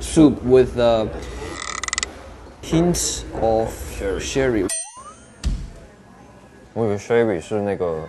soup with uh, hints of sherry. 我以为 sherry 是那个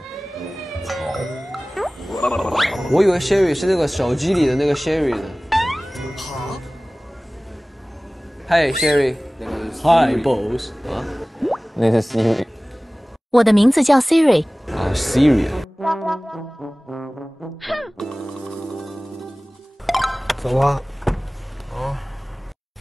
我以为 sherry 是那个手机里的那个 sherry 呢。Hi sherry. Hi boss. 啊那是 Siri。我的名字叫 Siri。啊 Siri 啊。走吧。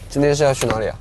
今天是要去哪里啊？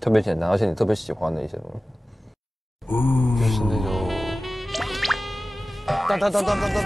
特别简单，而且你特别喜欢的一些东西。就是那种哒哒哒哒哒哒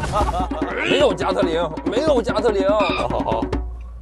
哒，没有加特林，没有加特林好。好好，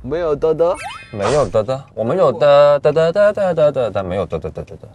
没有哒哒，没有哒哒，我没有哒哒哒哒哒哒哒，没有哒哒哒哒哒。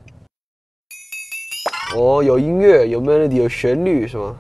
我有音乐，有没有？有旋律是吗？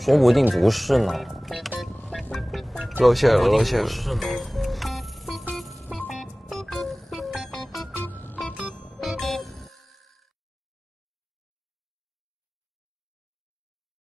说不定不是呢。露馅了，露馅了。